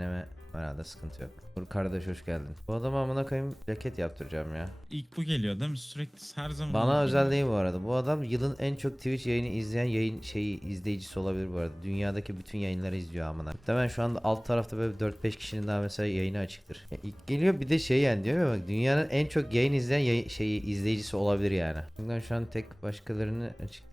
in a minute. Herhalde sıkıntı yok. Dur kardeş hoş geldin. Bu adama amına koyayım plaket yaptıracağım ya. İlk bu geliyor değil mi? Sürekli her zaman. Bana özel değil bu arada. Bu adam yılın en çok Twitch yayını izleyen yayın şeyi izleyicisi olabilir bu arada. Dünyadaki bütün yayınları izliyor amına. Muhtemelen şu anda alt tarafta böyle 4-5 kişinin daha mesela yayını açıktır. Ya ilk geliyor bir de şey yani diyor ya bak dünyanın en çok yayın izleyen yayın, şeyi izleyicisi olabilir yani. Bundan şu an tek başkalarını açık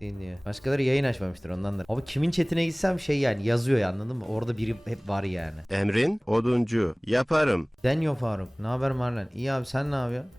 değil diye. Başkaları yayın açmamıştır ondandır. Abi kimin chatine gitsem şey yani yazıyor ya anladın mı? Orada biri hep var yani. Emrin oduncu. Yaparım. Denyo Faruk. Ne haber Marlen? İyi abi sen ne yapıyorsun?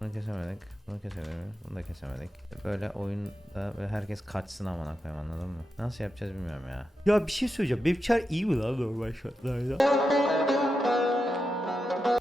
Bunu kesemedik. Bunu kesemedik. Bunu da kesemedik. Böyle oyunda ve herkes kaçsın amına koyayım anladın mı? Nasıl yapacağız bilmiyorum ya. Ya bir şey söyleyeceğim. Bepçer iyi mi lan normal şartlarda?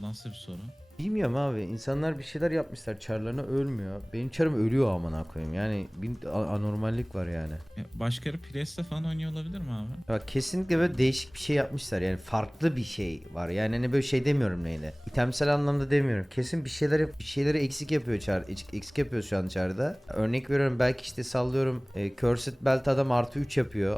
Nasıl bir soru? Bilmiyorum abi. İnsanlar bir şeyler yapmışlar. Çarlarına ölmüyor. Benim çarım ölüyor amına koyayım. Yani bir anormallik var yani. Ya Başkaları Priest'le falan oynuyor olabilir mi abi? Bak kesinlikle böyle değişik bir şey yapmışlar yani farklı bir şey var yani hani böyle şey demiyorum neyine itemsel anlamda demiyorum kesin bir şeyleri bir şeyleri eksik yapıyor çar eks- eksik yapıyor şu an çarda örnek veriyorum belki işte sallıyorum e, Cursed Belt adam artı 3 yapıyor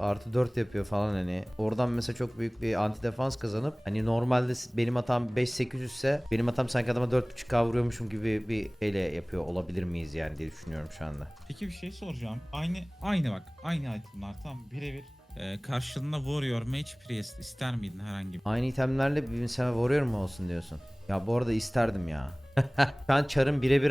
artı 4 yapıyor falan hani oradan mesela çok büyük bir anti defans kazanıp hani normalde benim hatam 5800 ise benim hatam sanki adama 4.5k vuruyormuşum gibi bir şeyle yapıyor olabilir miyiz yani diye düşünüyorum şu anda. Peki bir şey soracağım. Aynı aynı bak. Aynı itemlar tam birebir. Ee, karşılığında Warrior, Mage, Priest ister miydin herhangi bir? Aynı itemlerle bir mesela Warrior mu olsun diyorsun? Ya bu arada isterdim ya. ben Char'ın birebir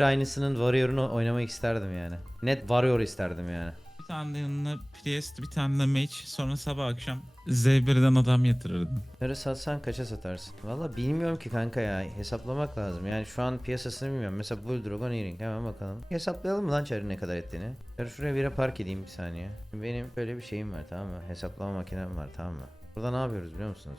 aynısının Warrior'unu oynamak isterdim yani. Net Warrior isterdim yani. Bir tane de yanına Priest, bir tane de Mage. Sonra sabah akşam Z1'den adam yatırırdın. Char'ı satsan kaça satarsın? Valla bilmiyorum ki kanka ya. Hesaplamak lazım. Yani şu an piyasasını bilmiyorum. Mesela Bull Dragon Earring hemen bakalım. Hesaplayalım mı lan Char'ın ne kadar ettiğini? Char'ı şuraya bire park edeyim bir saniye. Benim böyle bir şeyim var tamam mı? Hesaplama makinem var tamam mı? Burada ne yapıyoruz biliyor musunuz?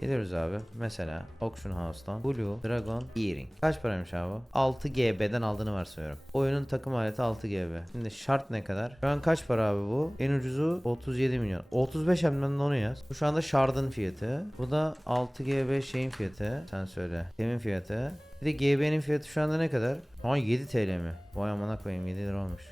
Geliyoruz abi. Mesela Auction House'tan Blue Dragon Earring. Kaç paraymış abi? o? 6 GB'den aldığını varsayıyorum. Oyunun takım aleti 6 GB. Şimdi şart ne kadar? Şu an kaç para abi bu? En ucuzu 37 milyon. 35 hemden onu yaz. Bu şu anda Shard'ın fiyatı. Bu da 6 GB şeyin fiyatı. Sen söyle. Temin fiyatı. Bir de GB'nin fiyatı şu anda ne kadar? Ama 7 TL mi? Vay amına koyayım 7 lira olmuş.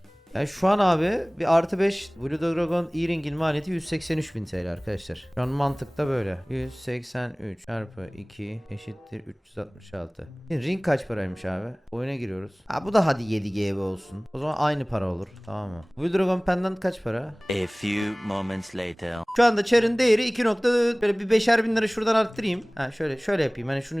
Yani şu an abi bir artı 5 Blue Dragon E-Ring'in maliyeti 183 bin TL arkadaşlar. Şu an mantıkta böyle. 183 çarpı 2 eşittir 366. Şimdi ring kaç paraymış abi? Oyuna giriyoruz. Ha bu da hadi 7 GB olsun. O zaman aynı para olur. Tamam mı? Blue Dragon Pendant kaç para? A few moments later. Şu anda çarın değeri 2 nokta böyle bir beşer bin lira şuradan arttırayım. Ha şöyle şöyle yapayım. Hani şunu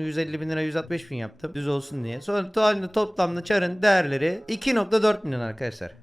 150 bin lira 165 bin yaptım. Düz olsun diye. Sonra to- toplamda çarın değerleri 2.4 milyon arkadaşlar.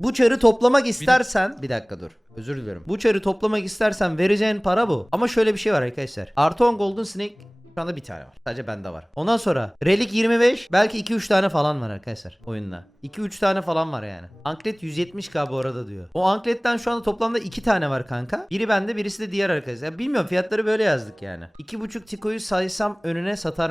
Bu çarı toplamak istersen bir dakika dur. Özür dilerim. Bu çarı toplamak istersen vereceğin para bu. Ama şöyle bir şey var arkadaşlar. Artı 10 Golden Snake şu anda bir tane var. Sadece bende var. Ondan sonra Relic 25 belki 2-3 tane falan var arkadaşlar oyunda. 2-3 tane falan var yani. Anklet 170k bu arada diyor. O ankletten şu anda toplamda 2 tane var kanka. Biri bende birisi de diğer arkadaşlar. Ya bilmiyorum fiyatları böyle yazdık yani. 2.5 tikoyu saysam önüne satar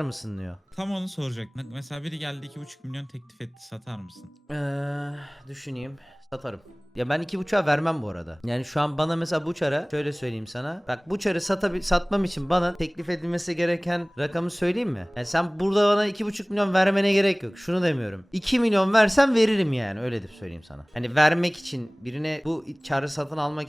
mısın diyor. Tam onu soracaktım. Mesela biri geldi 2,5 milyon teklif etti satar mısın? Eee düşüneyim. Satarım. Ya ben iki buçuğa vermem bu arada. Yani şu an bana mesela bu çara şöyle söyleyeyim sana. Bak bu çarı satabi- satmam için bana teklif edilmesi gereken rakamı söyleyeyim mi? Yani sen burada bana iki buçuk milyon vermene gerek yok. Şunu demiyorum. 2 milyon versen veririm yani öyle de söyleyeyim sana. Hani vermek için birine bu çarı satın almak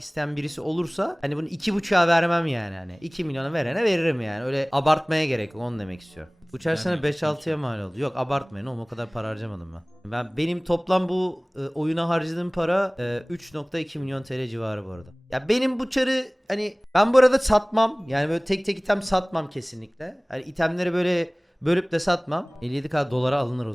isteyen birisi olursa hani bunu iki buçuğa vermem yani hani. 2 milyona verene veririm yani. Öyle abartmaya gerek yok onu demek istiyorum. Sana Yani 5-6'ya mal oldu. Yok abartmayın oğlum o kadar para harcamadım ben. Ben benim toplam bu e, oyuna harcadığım para e, 3.2 milyon TL civarı bu arada. Ya benim bu çarı hani ben bu arada satmam. Yani böyle tek tek item satmam kesinlikle. Hani itemleri böyle bölüp de satmam. 57k dolara alınır o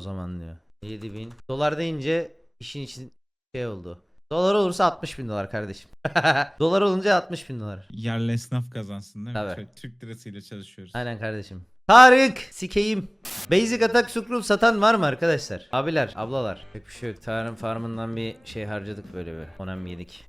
zaman diyor. 7000. Dolar deyince işin için şey oldu. Dolar olursa 60 bin dolar kardeşim. dolar olunca 60 bin dolar. Yerli esnaf kazansın değil mi? Tabii. Türk lirasıyla çalışıyoruz. Aynen kardeşim. Tarık sikeyim. Basic atak scroll satan var mı arkadaşlar? Abiler, ablalar. Pek bir şey yok. Tarık'ın farmından bir şey harcadık böyle bir. Onem yedik.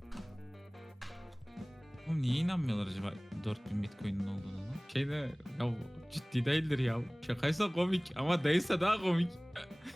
Oğlum niye inanmıyorlar acaba 4000 bitcoin'in olduğunu? Şeyde ya ciddi değildir ya. Şakaysa komik ama değilse daha komik.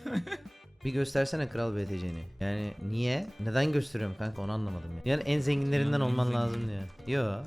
Bir göstersene kral BTC'ni. Yani niye? Neden gösteriyorum kanka onu anlamadım ya. Yani en zenginlerinden Dünyanın en olman zengini. lazım diyor. Yo.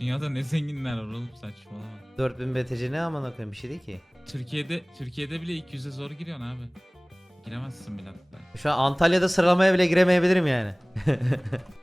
Dünyada ne zenginler var oğlum saçmalama. 4000 BTC ne aman koyayım bir şey değil ki. Türkiye'de Türkiye'de bile ilk yüze zor giriyorsun abi. Giremezsin bile hatta. Şu an Antalya'da sıralamaya bile giremeyebilirim yani.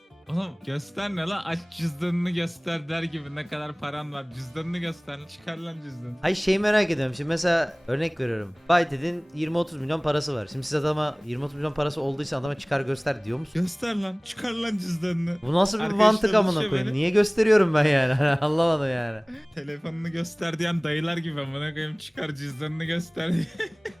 Oğlum Göster ne lan aç cüzdanını göster der gibi ne kadar paran var cüzdanını göster çıkar lan cüzdanı. Hayır şey merak ediyorum. Şimdi mesela örnek veriyorum. Byted'in 20-30 milyon parası var. Şimdi siz adama 20-30 milyon parası olduysa adama çıkar göster diyor musun? Göster lan çıkar lan cüzdanını. Bu nasıl bir Arkadaşlar mantık amına buluşuyor koyayım? Niye gösteriyorum ben yani? Anlamadım yani. Telefonunu göster diyen dayılar gibi amına koyayım çıkar cüzdanını göster diye.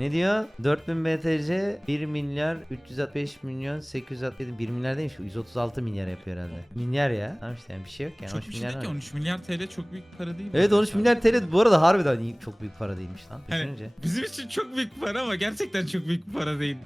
Ne diyor? 4000 BTC 1 milyar 365 milyon 867 1 milyar değilmiş 136 milyar yapıyor herhalde. Milyar ya. Tamam işte yani bir şey yok yani. çok 13 bir şey milyar değil ki var. 13 milyar TL çok büyük para değil. Evet mi? 13 milyar TL bu arada harbiden iyi- çok büyük para değilmiş lan. Düşününce. bizim için çok büyük para ama gerçekten çok büyük para değil.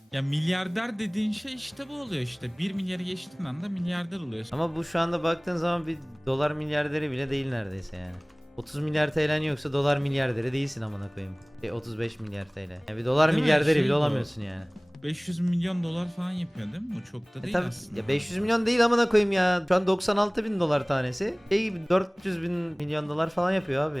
Ya milyarder dediğin şey işte bu oluyor işte. 1 milyarı geçtiğin anda milyarder oluyorsun. Ama bu şu anda baktığın zaman bir dolar milyarderi bile değil neredeyse yani. 30 milyar TL'n yoksa dolar milyarderi değilsin amına koyayım. Şey 35 milyar TL. Yani bir dolar Değil mi? milyarderi Şey bile bu. olamıyorsun yani. 500 milyon dolar falan yapıyor değil mi? Bu çok da E değil tabii aslında. ya 500 milyon değil amına koyayım ya. Şu an 96 bin dolar tanesi. Şey gibi 400 bin milyon dolar falan yapıyor abi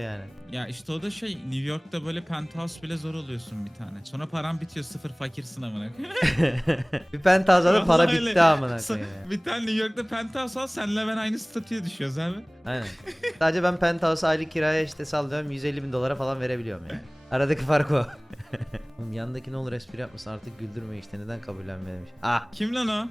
yani. Ya işte o da şey New York'ta böyle penthouse bile zor oluyorsun bir tane. Sonra paran bitiyor sıfır fakirsin amına koyayım. bir penthouz'a para Vallahi öyle. bitti amına koyayım. ya. bir tane New York'ta penthouse al senle ben aynı statüye düşüyoruz abi. Aynen. Sadece ben penthouse'a aylık kiraya işte sallıyorum 150 bin dolara falan verebiliyorum yani. Aradaki fark o. Oğlum yandaki ne olur espri yapmasın artık güldürme işte neden kabullenmemiş. Ah. Kim lan o?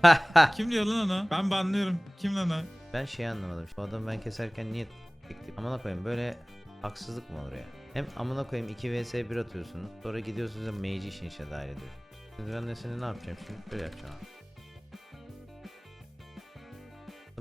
Kim diyor lan onu? Ben banlıyorum. Kim lan o? Ben şeyi anlamadım. Bu adamı ben keserken niye çektim? Amına koyayım böyle haksızlık mı olur ya? Hem amına koyayım 2 vs 1 atıyorsunuz. Sonra gidiyorsunuz da mage işin içine dahil ediyorsunuz. Şimdi ben de seni ne yapacağım şimdi? Böyle yapacağım abi.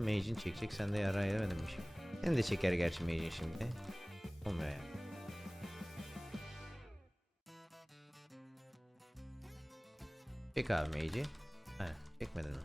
Mage'in çekecek sen de yara yemedin mi şimdi? Seni de çeker gerçi mage'in şimdi. Olmuyor yani. Çek abi mage'i. Aynen çekmedin mi?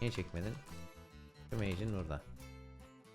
Niye çekmedin? Şu mage'in orada.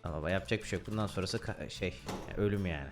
Ama baba yapacak bir şey yok. Bundan sonrası şey ölüm yani.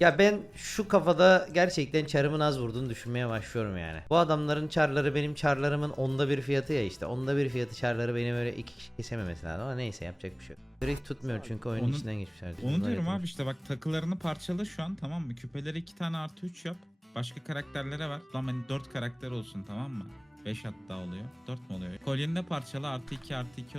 Ya ben şu kafada gerçekten çarımın az vurduğunu düşünmeye başlıyorum yani. Bu adamların çarları benim çarlarımın onda bir fiyatı ya işte. Onda bir fiyatı çarları benim öyle iki kişi kesememesi lazım ama neyse yapacak bir şey yok. Direkt tutmuyor çünkü oyunun Onu- içinden geçmişler. Onu diyorum yapılmış. abi işte bak takılarını parçala şu an tamam mı? Küpeleri 2 tane artı 3 yap. Başka karakterlere ver. Lan hani 4 karakter olsun tamam mı? 5 hatta oluyor. 4 mü oluyor? Kolyenine parçala artı 2 artı 2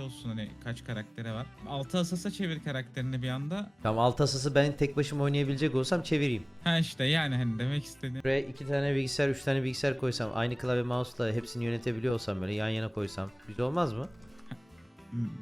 olsun hani kaç karaktere var. 6 asasa çevir karakterini bir anda. Tamam alt asası ben tek başıma oynayabilecek olsam çevireyim. Ha işte yani hani demek istediğim. Buraya iki tane bilgisayar, üç tane bilgisayar koysam, aynı klavye mouse'la hepsini yönetebiliyor olsam böyle yan yana koysam güzel olmaz mı?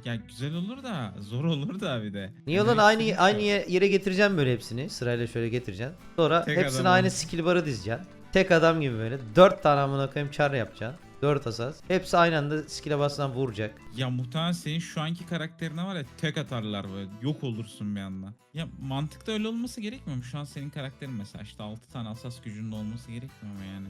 Ya güzel olur da zor olur da bir de. Niye lan aynı aynı şu. ye- yere getireceğim böyle hepsini sırayla şöyle getireceğim. Sonra Tek hepsini adam aynı olmuş. skill bar'ı dizeceksin. Tek adam gibi böyle dört tane amına koyayım çar yapacaksın. Dört asas. Hepsi aynı anda skill'e basından vuracak. Ya muhtemelen senin şu anki karakterine var ya tek atarlar böyle yok olursun bir anda. Ya mantıkta öyle olması gerekmiyor mu? Şu an senin karakterin mesela işte 6 tane asas gücünde olması gerekmiyor mu yani?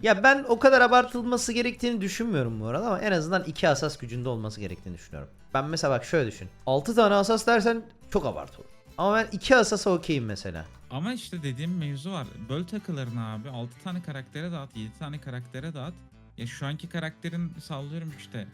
Ya ben o kadar abartılması gerektiğini düşünmüyorum bu arada ama en azından iki asas gücünde olması gerektiğini düşünüyorum. Ben mesela bak şöyle düşün. 6 tane asas dersen çok abartı olur. Ama ben iki asasa okeyim mesela. Ama işte dediğim mevzu var. Böl takılarını abi 6 tane karaktere dağıt 7 tane karaktere dağıt. Ya şu anki karakterin sallıyorum işte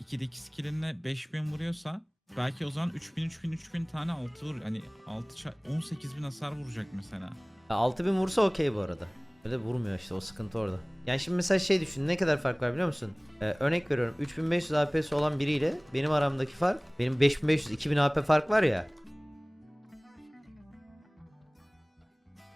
2'deki skillinle 5000 vuruyorsa belki o zaman 3000 3000 3000 tane 6 vur hani 6 18000 hasar vuracak mesela. Ya 6000 vursa okey bu arada. Öyle vurmuyor işte o sıkıntı orada. Yani şimdi mesela şey düşün ne kadar fark var biliyor musun? Ee, örnek veriyorum 3500 AP'si olan biriyle benim aramdaki fark benim 5500 2000 AP fark var ya.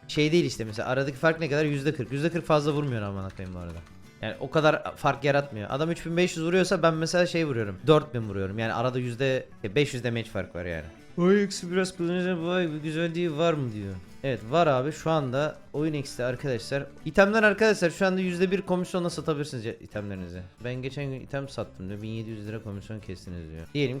Şey değil işte mesela aradaki fark ne kadar %40 %40 fazla vurmuyor aman koyayım bu arada. Yani o kadar fark yaratmıyor. Adam 3500 vuruyorsa ben mesela şey vuruyorum. 4000 vuruyorum. Yani arada yüzde 500 damage fark var yani. Oy eksi biraz kullanınca vay bir güzelliği var mı diyor. Evet var abi şu anda oyun eksi arkadaşlar. İtemler arkadaşlar şu anda %1 komisyonla satabilirsiniz itemlerinizi. Ben geçen gün item sattım diyor 1700 lira komisyon kestiniz diyor. Diyelim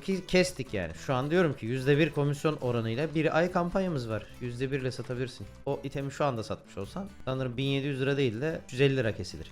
ki kestik yani. Şu an diyorum ki %1 komisyon oranıyla bir ay kampanyamız var. %1 ile satabilirsin. O itemi şu anda satmış olsan sanırım 1700 lira değil de 150 lira kesilir.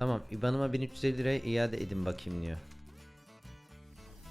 Tamam IBAN'ıma 1350 liraya iade edin bakayım diyor.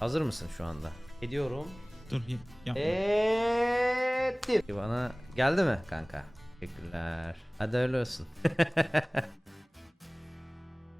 Hazır mısın şu anda? Ediyorum. Dur ya- yapma. Ettim. IBAN'a geldi mi kanka? Teşekkürler. Hadi öyle olsun.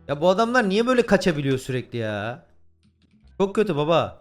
ya bu adamlar niye böyle kaçabiliyor sürekli ya? Çok kötü baba.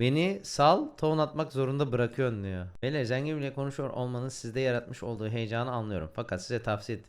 Beni sal, ton atmak zorunda bırakıyorsun diyor. Beyler zengin bile konuşuyor olmanın sizde yaratmış olduğu heyecanı anlıyorum. Fakat size tavsiye et.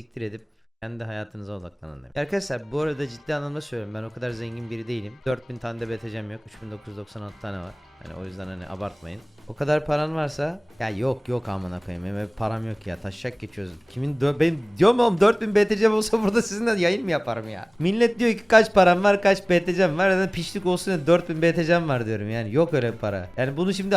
Siktir edip kendi hayatınıza odaklanın demiş. Arkadaşlar bu arada ciddi anlamda söylüyorum. Ben o kadar zengin biri değilim. 4000 tane de BTC'm yok. 3996 tane var. Hani o yüzden hani abartmayın. O kadar paran varsa ya yok yok amına koyayım. Benim param yok ya. Taşak geçiyoruz. Kimin dö- benim diyorum oğlum 4000 BTC'm olsa burada sizinle yayın mı yaparım ya? Millet diyor ki kaç param var, kaç BTC'm var. Ya da pişlik olsun ya 4000 BTC'm var diyorum. Yani yok öyle para. Yani bunu şimdi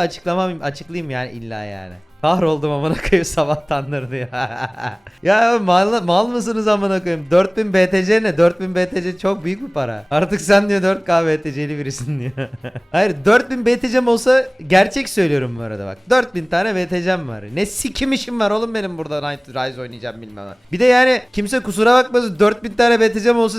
açıklamam açıklayayım yani illa yani. Kahroldum amına koyayım sabahtandır diyor. ya mal, mal mısınız amına koyayım? 4000 BTC ne? 4000 BTC çok büyük bir para. Artık sen diyor 4K BTC'li birisin diyor. Hayır 4000 BTC'm olsa gerçek söylüyorum bu arada bak. 4000 tane BTC'm var. Ne sikim işim var oğlum benim burada Night Rise oynayacağım bilmem ne. Bir de yani kimse kusura bakmasın 4000 tane BTC'm olsa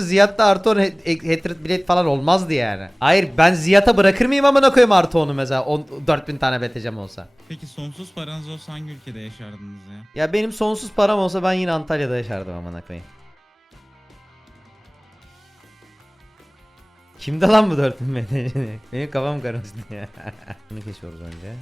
Ziyad'da artı 10 hatred bilet falan olmazdı yani. Hayır ben Ziyad'a bırakır mıyım amına koyayım artı 10'u mesela 10, 4000 tane BTC'm olsa. Peki sonsuz paranız olsa hangi ülkede yaşardınız ya? Ya benim sonsuz param olsa ben yine Antalya'da yaşardım amına koyayım. Kimde lan bu 4000 BTC? Benim kafam karıştı ya. Bunu kesiyoruz önce.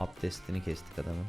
Abdestini kestik adamın.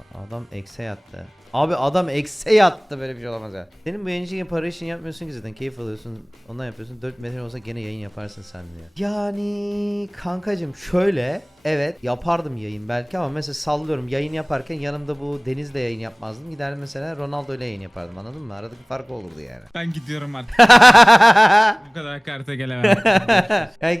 Adam ekse yattı. Abi adam ekse yattı böyle bir şey olamaz ya. Senin bu yayıncı para için yapmıyorsun ki zaten keyif alıyorsun ondan yapıyorsun 4 metre olsa gene yayın yaparsın sen diyor. Yani kankacım şöyle evet yapardım yayın belki ama mesela sallıyorum yayın yaparken yanımda bu Deniz'le yayın yapmazdım. Giderdim mesela Ronaldo ile yayın yapardım anladın mı? Aradaki fark olurdu yani. Ben gidiyorum artık. Bu kadar karta gelemem. yani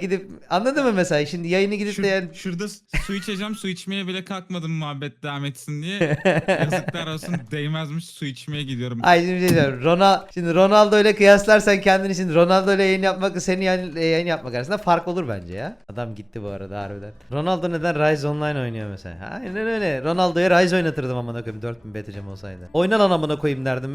gidip anladın mı mesela şimdi yayını gidip Şur- de yani Şurada su içeceğim su içmeye bile kalkmadım muhabbet devam etsin diye. Yazıklar olsun değmezmiş su içmeye gidiyorum. Ay şimdi şey diyeceğim. Ronaldo, şimdi Ronaldo ile kıyaslarsan kendini şimdi Ronaldo ile yayın yapmakla senin yayın, yayın yapmak arasında fark olur bence ya. Adam gitti bu arada harbiden. Ronaldo neden Rise Online oynuyor mesela? Aynen öyle. Ronaldo'ya Rise oynatırdım amına koyayım 4000 BTC'm olsaydı. Oyna lan amına koyayım derdim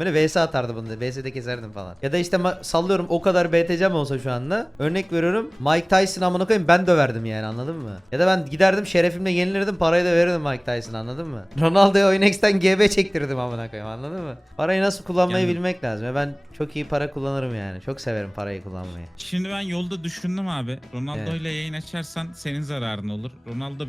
böyle VS atardı bunu. VS'de keserdim falan. Ya da işte sallıyorum o kadar BTC'm olsa şu anda. Örnek veriyorum Mike Tyson amına koyayım ben döverdim yani anladın mı? Ya da ben giderdim şerefimle yenilirdim parayı da verirdim Mike Tyson anladın mı? Ronaldo'ya Oynex'ten GB çektirdim amına koyayım anladın mı? Parayı nasıl kullanmayı Yani- bilmek lazım. Ya ben çok iyi para kullanırım yani. Çok severim parayı kullanmayı. Şimdi ben yolda düşündüm abi. Ronaldo Evet. ile yayın açarsan senin zararın olur. Ronaldo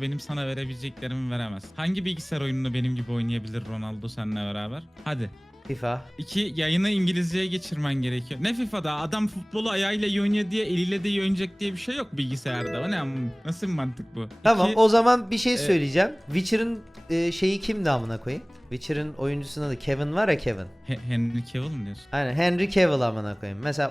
benim sana verebileceklerimi veremez. Hangi bilgisayar oyununu benim gibi oynayabilir Ronaldo seninle beraber? Hadi. FIFA. İki yayını İngilizceye geçirmen gerekiyor. Ne FIFA'da adam futbolu ayağıyla iyi oynuyor diye eliyle de iyi oynayacak diye bir şey yok bilgisayarda. O ne am- nasıl bir mantık bu? Tamam İki, o zaman bir şey e- söyleyeceğim. Witcher'ın e, şeyi kimdi amına koyayım? Witcher'ın oyuncusuna da Kevin var ya Kevin. He- Henry Cavill mi diyorsun? Aynen Henry Cavill amına koyayım. Mesela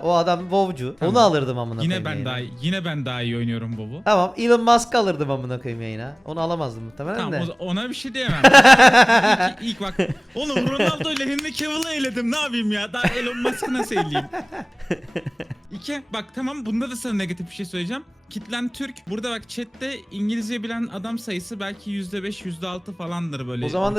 o adam WoW'cu. Tamam. Onu alırdım amına Yine koyayım. ben yayına. daha iyi, yine ben daha iyi oynuyorum Bob'u. Tamam Elon Musk alırdım amına koyayım yayına. Onu alamazdım muhtemelen Tamam de. o- ona bir şey diyemem. ilk, ilk bak oğlum Ronaldo ile Henry Cavill'ı eledim ne yapayım ya daha Elon Musk'ı nasıl eleyeyim? İki bak tamam bunda da sana negatif bir şey söyleyeceğim. Kitlen Türk. Burada bak chatte İngilizce bilen adam sayısı belki %5 %6 falandır böyle. o zaman da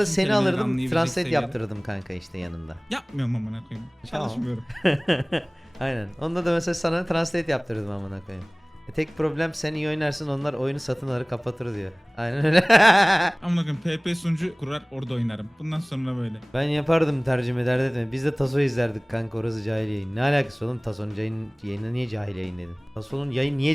bütün seni kelimeleri alırdım anlayabilecek translate seviyede. yaptırırdım kanka işte yanında. Yapmıyorum amına koyayım. Tamam. Çalışmıyorum. Aynen. Onda da mesela sana translate yaptırırdım amına koyayım. E, tek problem sen iyi oynarsın onlar oyunu satın alır kapatır diyor. Aynen öyle. Amına koyayım PP sunucu kurar orada oynarım. Bundan sonra böyle. ben yapardım tercüme dert etme. Biz de Taso izlerdik kanka orası cahil yayın. Ne alakası oğlum Taso'nun yayın, yayını niye cahil yayın dedin? Taso'nun yayın niye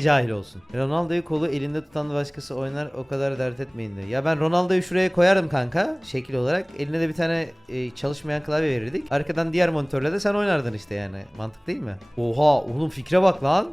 cahil olsun? Ronaldo'yu kolu elinde tutan başkası oynar o kadar dert etmeyin diyor. Ya ben Ronaldo'yu şuraya koyardım kanka şekil olarak. Eline de bir tane e, çalışmayan klavye verirdik. Arkadan diğer monitörle de sen oynardın işte yani. Mantık değil mi? Oha oğlum fikre bak lan.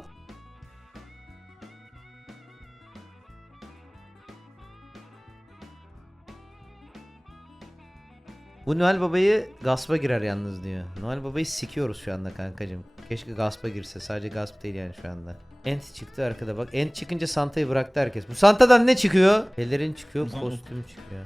Bu Noel Baba'yı gaspa girer yalnız diyor. Noel Baba'yı sikiyoruz şu anda kankacım. Keşke gaspa girse. Sadece gasp değil yani şu anda. Ent çıktı arkada bak. Ent çıkınca Santa'yı bıraktı herkes. Bu Santa'dan ne çıkıyor? Pelerin çıkıyor, kostüm çıkıyor.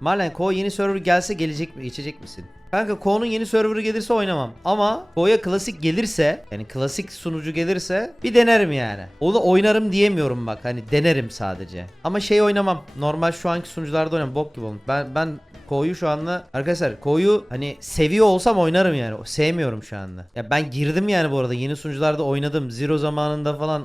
Marlen Ko yeni server gelse gelecek mi? İçecek misin? Kanka Ko'nun yeni serverı gelirse oynamam. Ama Ko'ya klasik gelirse yani klasik sunucu gelirse bir denerim yani. Onu oynarım diyemiyorum bak hani denerim sadece. Ama şey oynamam. Normal şu anki sunucularda oynamam. Bok gibi olmuş. Ben ben Ko'yu şu anda arkadaşlar Ko'yu hani seviyor olsam oynarım yani. Sevmiyorum şu anda. Ya ben girdim yani bu arada yeni sunucularda oynadım. Zero zamanında falan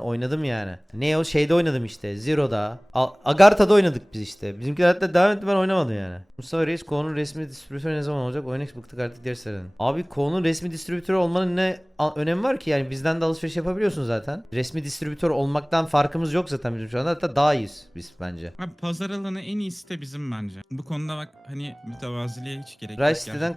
oynadım yani. Ne o şeyde oynadım işte. Zero'da. Agartha'da oynadık biz işte. Bizimkiler hatta devam etti ben oynamadım yani. Mustafa Reis Ko'nun resmi distribütörü ne zaman olacak? Oynex bıktık artık derslerden. Abi Ko'nun resmi distribütörü olmanın ne önemi var ki? Yani bizden de alışveriş yapabiliyorsun zaten. Resmi distribütör olmaktan farkımız yok zaten bizim şu anda. Hatta daha iyiyiz biz bence. Abi pazar alanı en iyisi de bizim bence. Bu konuda bak hani mütevaziliğe hiç gerek Rise yok. siteden Gerçekten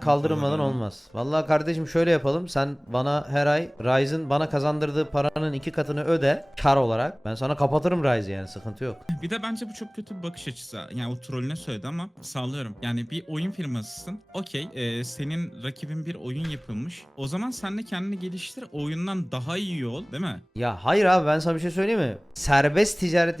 kaldırılmadan olmaz. Vallahi kardeşim şöyle yapalım. Sen bana her ay Rise'ın bana kazandırdığı paranın iki katını öde kar olarak. Ben sana kapatırım Rise'ı yani sıkıntı yok. Bir de bence bu çok kötü bir bakış açısı. Yani o trollüne söyledi ama sağlıyorum. Yani bir oyun firmasısın. Okey e, senin rakibin bir oyun yapılmış. O zaman sen de kendini geliştir. Oyundan daha iyi ol değil mi? Ya hayır abi ben sana bir şey söyleyeyim mi? Serbest ticaret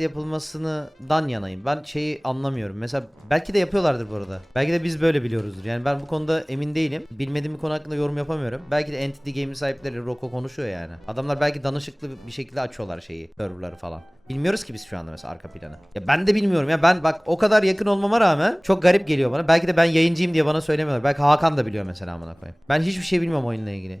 yapılmasından yanayım. Ben şeyi anlamıyorum. Mesela belki de yapıyorlardır bu arada. Belki de biz böyle biliyoruzdur. Yani ben bu konuda emin değilim. Bilmediğim bir konu hakkında yorum yapamıyorum. Belki de Entity Game'in sahipleri Rocco konuşuyor yani. Adamlar belki danışıklı bir şekilde açıyorlar şeyi, serverları falan. Bilmiyoruz ki biz şu anda mesela arka planı. Ya ben de bilmiyorum ya ben bak o kadar yakın olmama rağmen çok garip geliyor bana. Belki de ben yayıncıyım diye bana söylemiyorlar. Belki Hakan da biliyor mesela amına koyayım. Ben hiçbir şey bilmiyorum oyunla ilgili.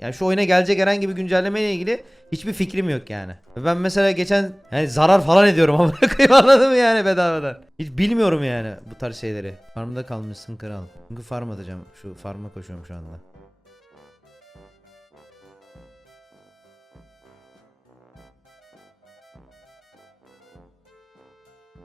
Yani şu oyuna gelecek herhangi bir güncelleme ile ilgili hiçbir fikrim yok yani. Ben mesela geçen yani zarar falan ediyorum amına koyayım anladın mı yani bedavadan. Hiç bilmiyorum yani bu tarz şeyleri. Farmda kalmışsın kral. Çünkü farm atacağım. Şu farma koşuyorum şu anda.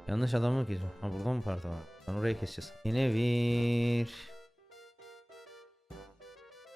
Yanlış adamı mı kesiyorum? Ha burada mı parti var? Ben orayı keseceğiz. Yine bir...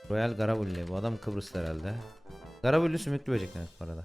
Royal Garabulli. Bu adam Kıbrıs'ta herhalde. Garabulli sümüklü böcek demek bu arada.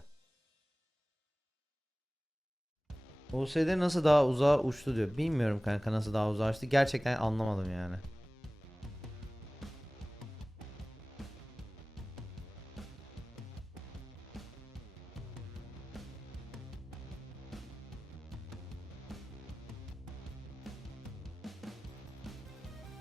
OSD nasıl daha uzağa uçtu diyor. Bilmiyorum kanka nasıl daha uzağa uçtu. Gerçekten anlamadım yani.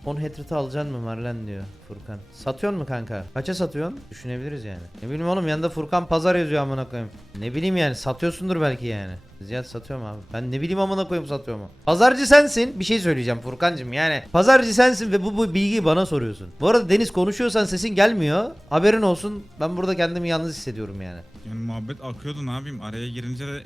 On Hatred'ı alacaksın mı Marlen diyor Furkan. Satıyorsun mu kanka? Kaça satıyorsun? Düşünebiliriz yani. Ne bileyim oğlum yanında Furkan pazar yazıyor amına koyayım. Ne bileyim yani satıyorsundur belki yani. Ziyad satıyorum abi. Ben ne bileyim amına koyayım satıyor mu? Pazarcı sensin. Bir şey söyleyeceğim Furkancığım yani. Pazarcı sensin ve bu, bu bilgiyi bana soruyorsun. Bu arada Deniz konuşuyorsan sesin gelmiyor. Haberin olsun. Ben burada kendimi yalnız hissediyorum yani. Yani muhabbet akıyordu ne yapayım? Araya girince de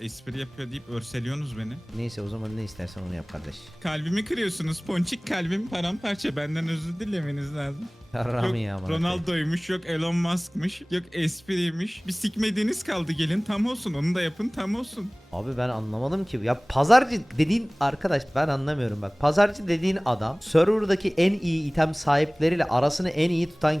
espri yapıyor deyip örseliyorsunuz beni. Neyse o zaman ne istersen onu yap kardeş. Kalbimi kırıyorsunuz. Ponçik kalbim paramparça. Benden özür dilemeniz lazım. Yarrağımı Yok ya koyayım. Ronaldo'ymuş, yok Elon Musk'mış, yok espriymiş. Bir sikmediğiniz kaldı gelin tam olsun. Onu da yapın tam olsun. Abi ben anlamadım ki. Ya pazarcı dediğin arkadaş ben anlamıyorum bak. Pazarcı dediğin adam serverdaki en iyi item sahipleriyle arasını en iyi tutan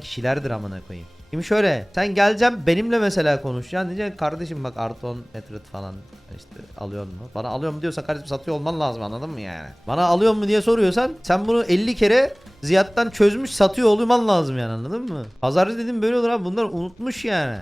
kişilerdir amına koyayım. Şimdi şöyle sen geleceksin benimle mesela konuşacaksın diyeceksin kardeşim bak artı 10 metret falan işte alıyor mu? Bana alıyor mu diyorsan kardeşim satıyor olman lazım anladın mı yani? Bana alıyor mu diye soruyorsan sen bunu 50 kere Ziyad'dan çözmüş satıyor olman lazım yani anladın mı? Pazarcı dedim böyle olur abi bunlar unutmuş yani.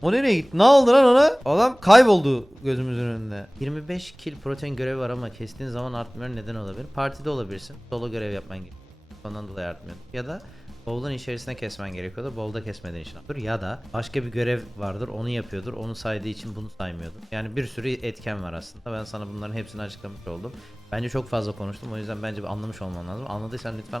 O nereye gitti? Ne oldu lan ona? Adam kayboldu gözümüzün önünde. 25 kill protein görevi var ama kestiğin zaman artmıyor. Neden olabilir? Partide olabilirsin. Solo görev yapman gerekiyor. Ondan dolayı artmıyor. Ya da Bowl'un içerisine kesmen gerekiyordu. Bowl'da kesmediğin için olur. Ya da başka bir görev vardır. Onu yapıyordur. Onu saydığı için bunu saymıyordur. Yani bir sürü etken var aslında. Ben sana bunların hepsini açıklamış oldum. Bence çok fazla konuştum. O yüzden bence anlamış olman lazım. Anladıysan lütfen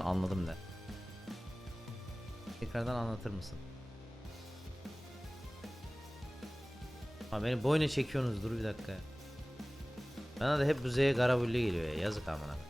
anladım de. Tekrardan anlatır mısın? Ha beni boyuna çekiyorsunuz dur bir dakika. Bana da hep bu Z'ye Garabulli geliyor ya yazık amına.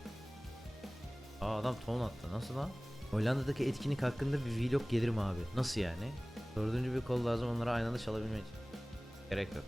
Aa adam ton attı nasıl lan? Hollanda'daki etkinlik hakkında bir vlog gelirim abi. Nasıl yani? Dördüncü bir kol lazım onları aynı anda çalabilmek için. Gerek yok.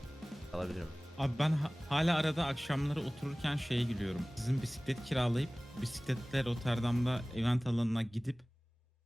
Çalabilirim. Abi ben ha- hala arada akşamları otururken şeye gülüyorum. Sizin bisiklet kiralayıp bisikletle Rotterdam'da event alanına gidip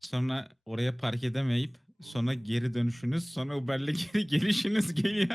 sonra oraya park edemeyip sonra geri dönüşünüz sonra Uber'le geri gelişiniz geliyor.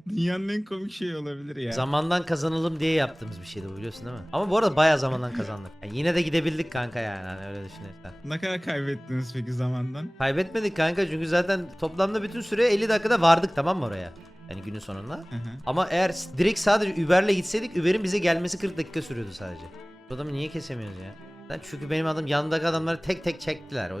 Dünyanın en komik şeyi olabilir ya. Zamandan kazanalım diye yaptığımız bir şeydi bu biliyorsun değil mi? Ama bu arada bayağı zamandan kazandık. Yani yine de gidebildik kanka yani hani öyle düşünürsen. ne kadar kaybettiniz peki zamandan? Kaybetmedik kanka çünkü zaten toplamda bütün süre 50 dakikada vardık tamam mı oraya? Yani günün sonunda. Hı hı. Ama eğer direkt sadece Uber'le gitseydik Uber'in bize gelmesi 40 dakika sürüyordu sadece. Bu adamı niye kesemiyoruz ya? Lan çünkü benim adam yanındaki adamları tek tek çektiler o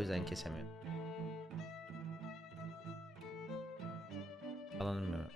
yüzden kesemiyorum. Falan bilmiyorum.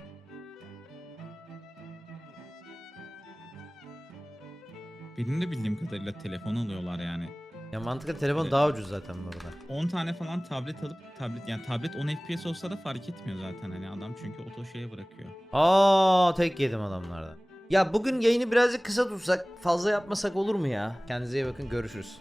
Benim de bildiğim kadarıyla telefon alıyorlar yani. Ya mantıklı telefon Evet. daha ucuz zaten bu arada. 10 tane falan tablet alıp tablet yani tablet 10 FPS olsa da fark etmiyor zaten hani adam çünkü oto şeye bırakıyor. Aa tek yedim adamlardan. Ya bugün yayını birazcık kısa tutsak fazla yapmasak olur mu ya? Kendinize iyi bakın görüşürüz.